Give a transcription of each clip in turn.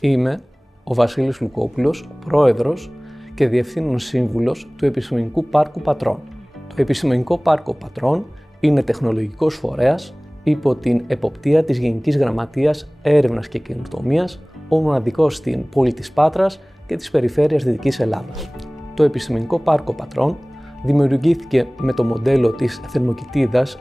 Είμαι ο Βασίλης Λουκόπουλος, πρόεδρος και διευθύνων σύμβουλος του Επιστημονικού Πάρκου Πατρών. Το Επιστημονικό Πάρκο Πατρών είναι τεχνολογικός φορέας υπό την εποπτεία της Γενικής Γραμματείας Έρευνας και Καινοτομίας, ο μοναδικός στην πόλη της Πάτρας και της περιφέρειας Δυτικής Ελλάδας. Το Επιστημονικό Πάρκο Πατρών δημιουργήθηκε με το μοντέλο της θερμοκοιτίδας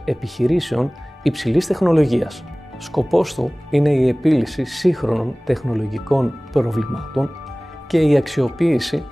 επιχειρήσεων υψηλής τεχνολογίας. Σκοπός του είναι η επίλυση σύγχρονων τεχνολογικών προβλημάτων και η αξιοποίηση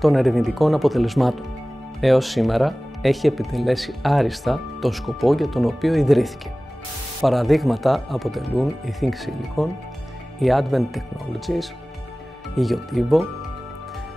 των ερευνητικών αποτελεσμάτων. Έως σήμερα έχει επιτελέσει άριστα το σκοπό για τον οποίο ιδρύθηκε. Παραδείγματα αποτελούν η Think Silicon, η Advent Technologies, η Yotibo,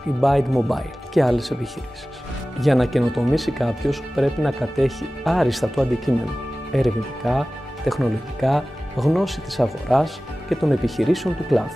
η Byte Mobile και άλλες επιχειρήσεις. Για να καινοτομήσει κάποιος πρέπει να κατέχει άριστα το αντικείμενο, ερευνητικά, τεχνολογικά, γνώση της αγοράς και των επιχειρήσεων του κλάδου.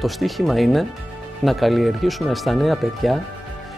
Το στίχημα είναι να καλλιεργήσουμε στα νέα παιδιά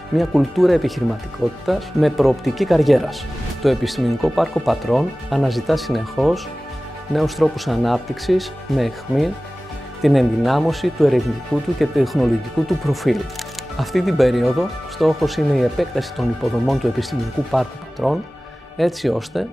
μια κουλτούρα επιχειρηματικότητας με προοπτική καριέρας. Το Επιστημονικό Πάρκο Πατρών αναζητά συνεχώς νέους τρόπους ανάπτυξης με αιχμή την ενδυνάμωση του ερευνητικού του και τεχνολογικού του προφίλ. Αυτή την περίοδο στόχος είναι η επέκταση των υποδομών του Επιστημονικού Πάρκου Πατρών έτσι ώστε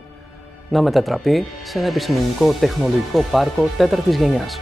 να μετατραπεί σε ένα επιστημονικό τεχνολογικό πάρκο τέταρτης γενιάς.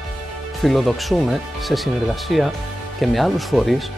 Φιλοδοξούμε σε συνεργασία και με άλλους φορείς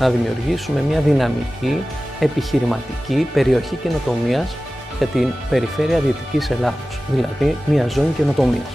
να δημιουργήσουμε μια δυναμική επιχειρηματική περιοχή καινοτομίας για την περιφέρεια Δυτικής Ελλάδος, δηλαδή μια ζώνη καινοτομίας.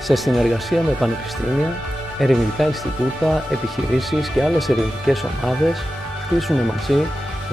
Σε συνεργασία με πανεπιστήμια, ερευνητικά Ινστιτούτα, επιχειρήσεις και άλλες ερευνητικές ομάδες χτίσουμε μαζί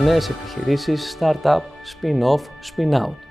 νέες επιχειρήσεις, startup, spin-off, spin-out